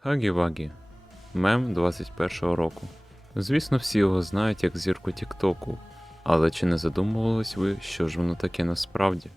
Хагі-Вагі. Мем 21-го року. Звісно, всі його знають як зірку Тіктоку, але чи не задумувались ви, що ж воно таке насправді?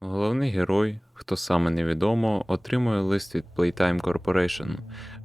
Головний герой, хто саме невідомо, отримує лист від Playtime Corporation,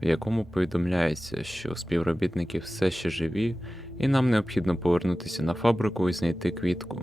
в якому повідомляється, що співробітники все ще живі, і нам необхідно повернутися на фабрику і знайти квітку.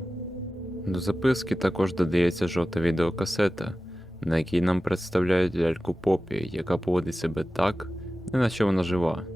До записки також додається жовта відеокасета, на якій нам представляють ляльку Попі, яка поводить себе так, неначе вона жива.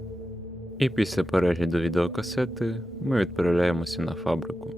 І після перегляду відеокасети ми відправляємося на фабрику.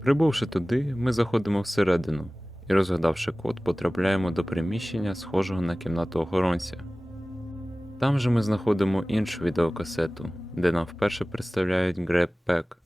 Прибувши туди, ми заходимо всередину і, розгадавши код, потрапляємо до приміщення, схожого на кімнату охоронця. Там же ми знаходимо іншу відеокасету, де нам вперше представляють Греб Пек.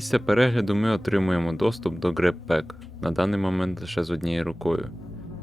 Після перегляду ми отримуємо доступ до Grab Pack, на даний момент лише з однією рукою,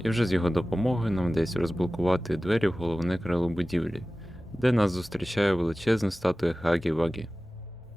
і вже з його допомогою нам вдається розблокувати двері в головне крило будівлі, де нас зустрічає величезна статуя Хагі Вагі.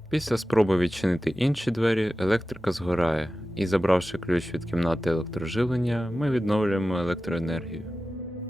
Після спроби відчинити інші двері, електрика згорає, і забравши ключ від кімнати електроживлення, ми відновлюємо електроенергію.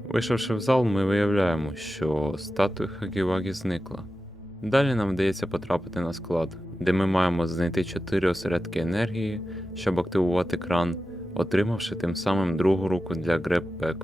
Вийшовши в зал, ми виявляємо, що статуя Хагівагі зникла. Далі нам вдається потрапити на склад, де ми маємо знайти 4 осередки енергії, щоб активувати кран, отримавши тим самим другу руку для GrabPack.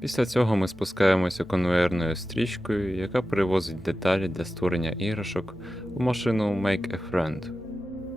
Після цього ми спускаємося конвейерною стрічкою, яка перевозить деталі для створення іграшок в машину Make a Friend.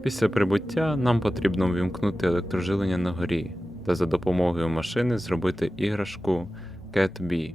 Після прибуття нам потрібно ввімкнути електрожилення на горі та за допомогою машини зробити іграшку Cat B.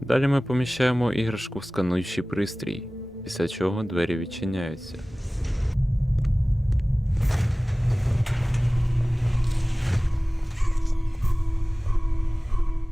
Далі ми поміщаємо іграшку в скануючий пристрій, після чого двері відчиняються.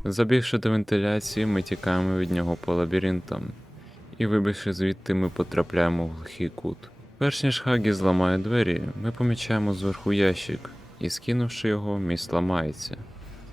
Забігши до вентиляції, ми тікаємо від нього по лабіринтам, і вибігши звідти, ми потрапляємо в глухий кут. Перш ніж Хагі зламає двері, ми помічаємо зверху ящик, і скинувши його, міст ламається,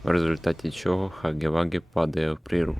в результаті чого Хагі-Вагі падає в прірву.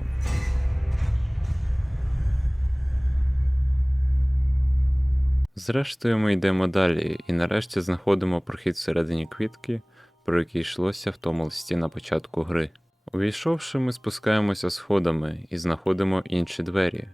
Зрештою, ми йдемо далі і нарешті знаходимо прохід всередині квітки, про який йшлося в тому листі на початку гри. Увійшовши, ми спускаємося сходами і знаходимо інші двері,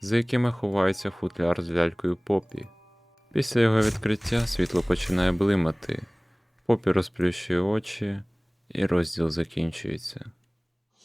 за якими ховається футляр з лялькою Попі. Після його відкриття світло починає блимати, Попі розплющує очі, і розділ закінчується.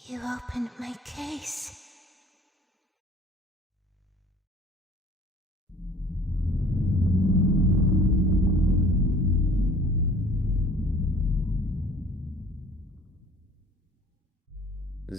You opened my case.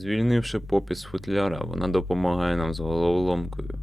Звільнивши попі з футляра, вона допомагає нам з головоломкою.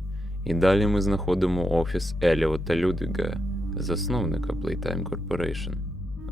І далі ми знаходимо офіс Еліота Людвіга, засновника Playtime Corporation.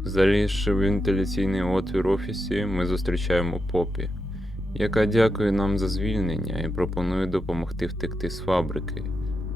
Залізши в вентиляційний отвір офісі, ми зустрічаємо Попі, яка дякує нам за звільнення і пропонує допомогти втекти з фабрики,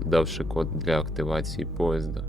давши код для активації поїзда.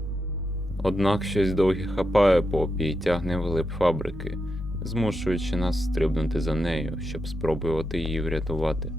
Однак щось довге хапає Попі і тягне вглиб фабрики, змушуючи нас стрибнути за нею, щоб спробувати її врятувати.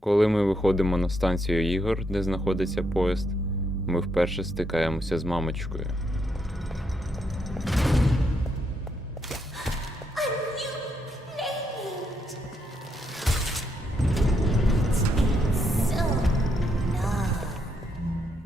Коли ми виходимо на станцію ігор, де знаходиться поїзд, ми вперше стикаємося з мамочкою.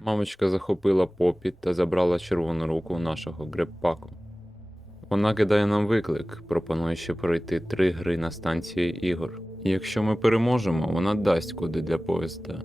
Мамочка захопила попіт та забрала червону руку нашого гребпаку. Вона кидає нам виклик, пропонуючи пройти три гри на станції ігор. Якщо ми переможемо, вона дасть куди для поїзда.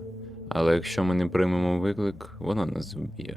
Але якщо ми не приймемо виклик, вона нас вб'є.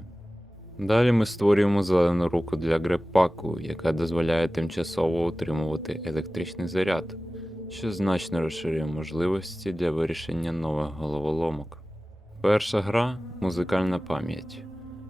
Далі ми створюємо зелену руку для гребпаку, яка дозволяє тимчасово утримувати електричний заряд, що значно розширює можливості для вирішення нових головоломок. Перша гра музикальна пам'ять,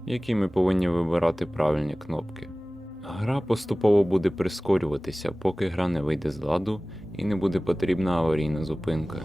в якій ми повинні вибирати правильні кнопки. Гра поступово буде прискорюватися, поки гра не вийде з ладу і не буде потрібна аварійна зупинка.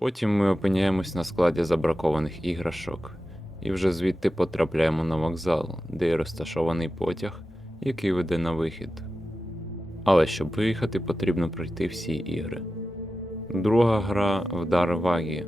Потім ми опиняємось на складі забракованих іграшок і вже звідти потрапляємо на вокзал, де є розташований потяг, який веде на вихід. Але щоб виїхати, потрібно пройти всі ігри. Друга гра Вдар Вагі,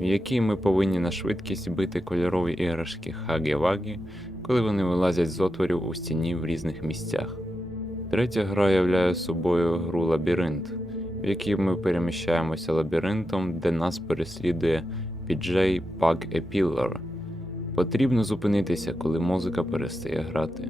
в якій ми повинні на швидкість бити кольорові іграшки Хагі-Вагі, коли вони вилазять з отворів у стіні в різних місцях. Третя гра являє собою гру Лабіринт, в якій ми переміщаємося лабіринтом, де нас переслідує PJ Pug Epiller. Потрібно зупинитися, коли музика перестає грати.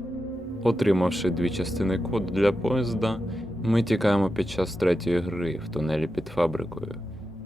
Отримавши дві частини коду для поїзда, ми тікаємо під час третьої гри в тунелі під фабрикою,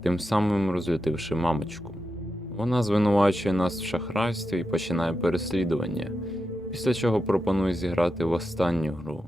тим самим розлютивши мамочку. Вона звинувачує нас в шахрайстві і починає переслідування, після чого пропонує зіграти в останню гру.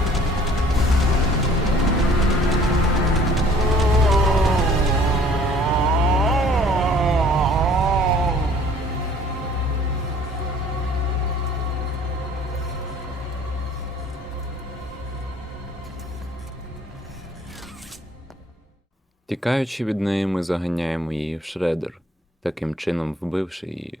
Тікаючи від неї, ми заганяємо її в шредер, таким чином вбивши її.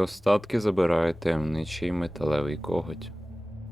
Остатки забирає таємничий металевий коготь.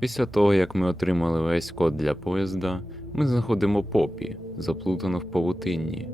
Після того, як ми отримали весь код для поїзда, ми знаходимо попі, заплутану в павутинні,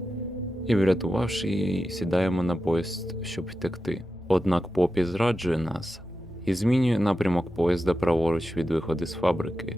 і, врятувавши її, сідаємо на поїзд, щоб втекти. Однак попі зраджує нас і змінює напрямок поїзда праворуч від виходу з фабрики,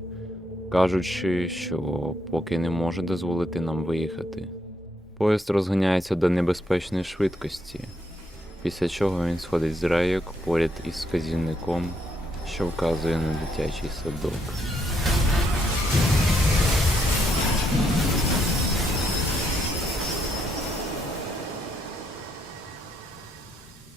кажучи, що поки не може дозволити нам виїхати. Поїзд розганяється до небезпечної швидкості, після чого він сходить з райок поряд із казівником, що вказує на дитячий садок.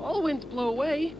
All winds blow away.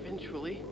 Eventually.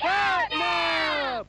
Catnap!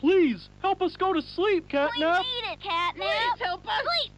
Please, help us go to sleep, Catnap! We need it, Catnap! Please help us! Sleep!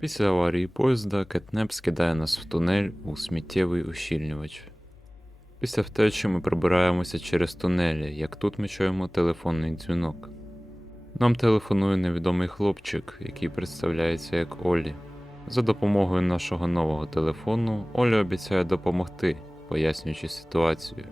Після аварії поїзда Кетнеп скидає нас в тунель у сміттєвий ущільнювач. Після втечі ми пробираємося через тунелі, як тут ми чуємо телефонний дзвінок. Нам телефонує невідомий хлопчик, який представляється як Олі. За допомогою нашого нового телефону Оля обіцяє допомогти, пояснюючи ситуацію.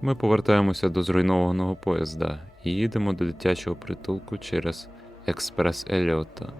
Ми повертаємося до зруйнованого поїзда і їдемо до дитячого притулку через експрес Еліота,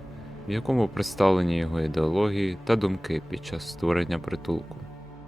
в якому представлені його ідеології та думки під час створення притулку.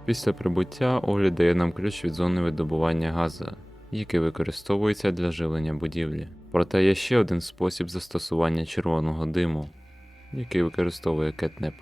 Після прибуття Олі дає нам ключ від зони видобування газа, який використовується для живлення будівлі. Проте є ще один спосіб застосування червоного диму, який використовує кетнеп.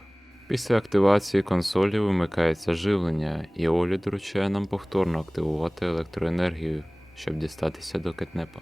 Після активації консолі вимикається живлення, і Олі доручає нам повторно активувати електроенергію, щоб дістатися до кетнепа.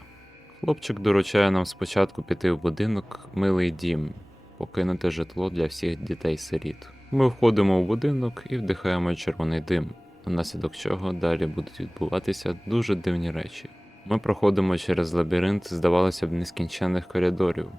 Хлопчик доручає нам спочатку піти в будинок Милий дім, покинути житло для всіх дітей-сиріт. Ми входимо в будинок і вдихаємо червоний дим, внаслідок чого далі будуть відбуватися дуже дивні речі. Ми проходимо через лабіринт, здавалося б, нескінченних коридорів,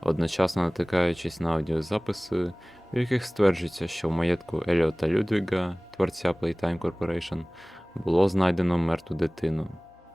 одночасно натикаючись на аудіозаписи, в яких стверджується, що в маєтку Еліота Людвіга, творця Playtime Corporation, було знайдено мертву дитину.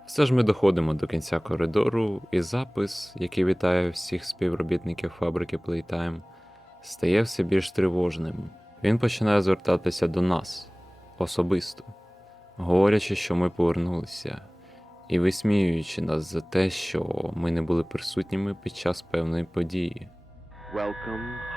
Все ж ми доходимо до кінця коридору, і запис, який вітає всіх співробітників фабрики Playtime, стає все більш тривожним. Він починає звертатися до нас особисто, говорячи, що ми повернулися, і висміюючи нас за те, що ми не були присутніми під час певної події. Welcome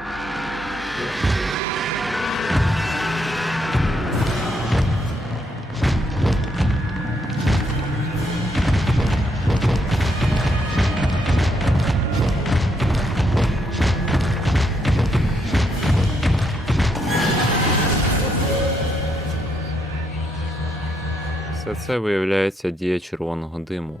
це виявляється дія червоного диму,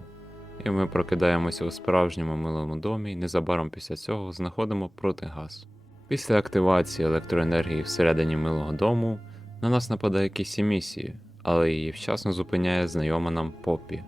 і ми прокидаємося у справжньому милому домі і незабаром після цього знаходимо протигаз. Після активації електроенергії всередині милого дому на нас нападає Кісі Місі, але її вчасно зупиняє знайома нам Поппі.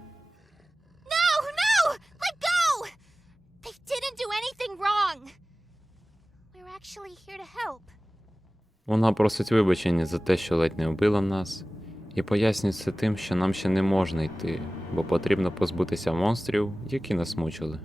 Вона просить вибачення за те, що ледь не вбила нас, і пояснює це тим, що нам ще не можна йти, бо потрібно позбутися монстрів, які нас мучили.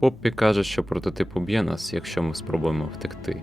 Поппі каже, що прототип уб'є нас, якщо ми спробуємо втекти,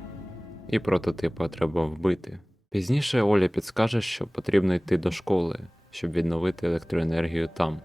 і прототипа треба вбити. Пізніше Оля підскаже, що потрібно йти до школи, щоб відновити електроенергію там.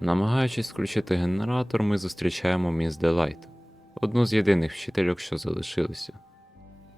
Намагаючись включити генератор, ми зустрічаємо міс Делайт, одну з єдиних вчительок, що залишилися.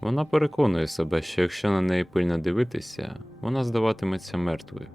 Вона переконує себе, що якщо на неї пильно дивитися, вона здаватиметься мертвою.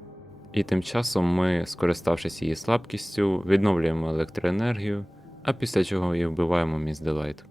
І тим часом ми, скориставшись її слабкістю, відновлюємо електроенергію, а після чого і вбиваємо міс Делайт.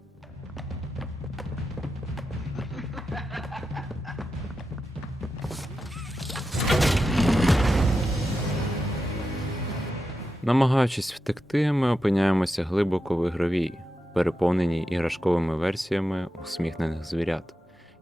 Намагаючись втекти, ми опиняємося глибоко в ігровій, переповненій іграшковими версіями усміхнених звірят,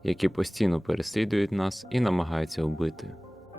які постійно переслідують нас і намагаються вбити.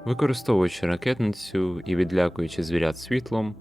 Використовуючи ракетницю і відлякуючи звірят світлом,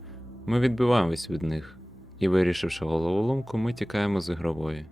ми відбиваємось від них, і, вирішивши головоломку, ми тікаємо з ігрової.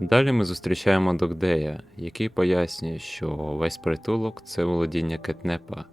Далі ми зустрічаємо Докдея, який пояснює, що весь притулок це володіння кетнепа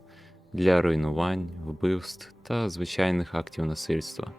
для руйнувань, вбивств та звичайних актів насильства.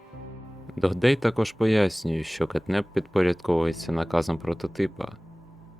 Догдей також пояснює, що кетнеп підпорядковується наказам прототипа,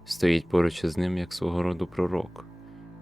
стоїть поруч із ним як свого роду пророк,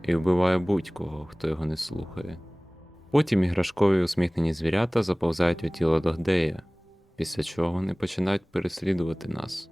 і вбиває будь-кого, хто його не слухає. Потім іграшкові усміхнені звірята заповзають у тіло Догдея, після чого вони починають переслідувати нас.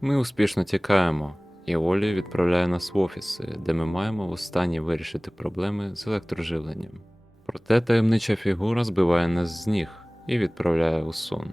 Ми успішно тікаємо, і Олі відправляє нас в офіси, де ми маємо востаннє вирішити проблеми з електроживленням. Проте таємнича фігура збиває нас з ніг і відправляє у сон,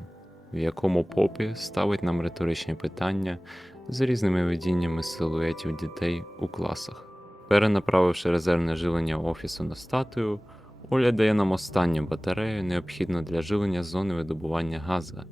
в якому попі ставить нам риторичні питання з різними видіннями силуетів дітей у класах. Перенаправивши резервне живлення офісу на статую, Оля дає нам останню батарею, необхідну для живлення зони видобування газа.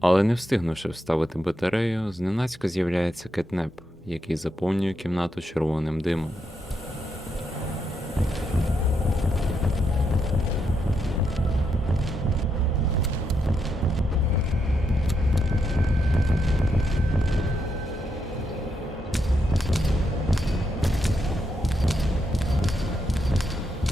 Але не встигнувши вставити батарею, зненацька з'являється кетнеп, який заповнює кімнату червоним димом.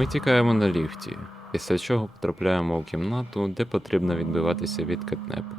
Ми тікаємо на ліфті, після чого потрапляємо у кімнату, де потрібно відбиватися від кетнепа.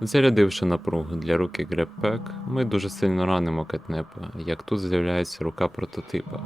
Зарядивши напругу для руки Греппек, ми дуже сильно ранимо кетнепа, як тут з'являється рука прототипа,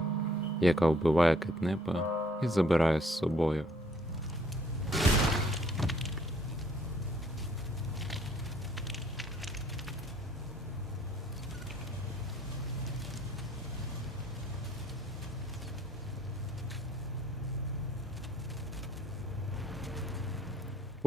яка вбиває кетнепа і забирає з собою.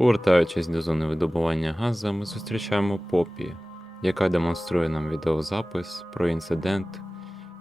Повертаючись до зони видобування газу, ми зустрічаємо Попі, яка демонструє нам відеозапис про інцидент,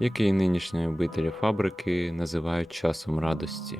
який нинішні обителі фабрики називають часом радості.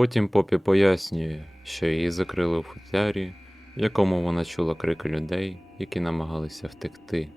Потім Попі пояснює, що її закрили у футлярі, в якому вона чула крики людей, які намагалися втекти.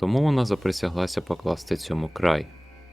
Тому вона заприсяглася покласти цьому край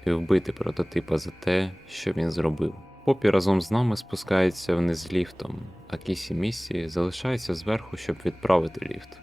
і вбити прототипа за те, що він зробив. Попі разом з нами спускається вниз ліфтом, а Кісі Місі залишається зверху, щоб відправити ліфт.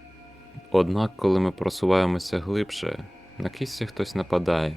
Однак, коли ми просуваємося глибше, на Кісі хтось нападає,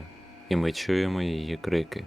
і ми чуємо її крики.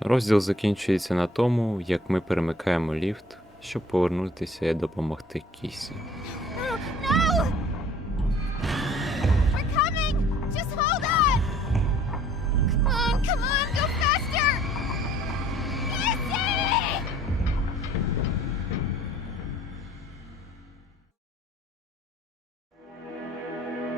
Розділ закінчується на тому, як ми перемикаємо ліфт, щоб повернутися і допомогти Кісі.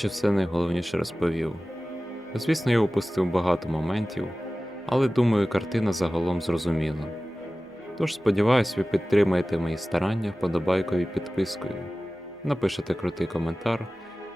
Наче все найголовніше розповів. Звісно, я упустив багато моментів, але думаю, картина загалом зрозуміла. Тож сподіваюсь, ви підтримаєте мої старання вподобайкою підпискою, напишете крутий коментар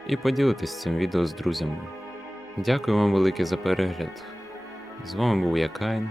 і поділитесь цим відео з друзями. Дякую вам велике за перегляд. З вами був я Кайн.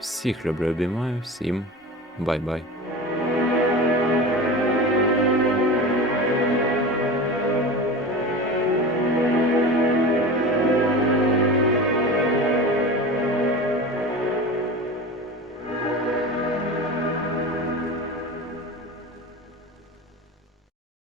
Всіх люблю обіймаю, всім бай-бай.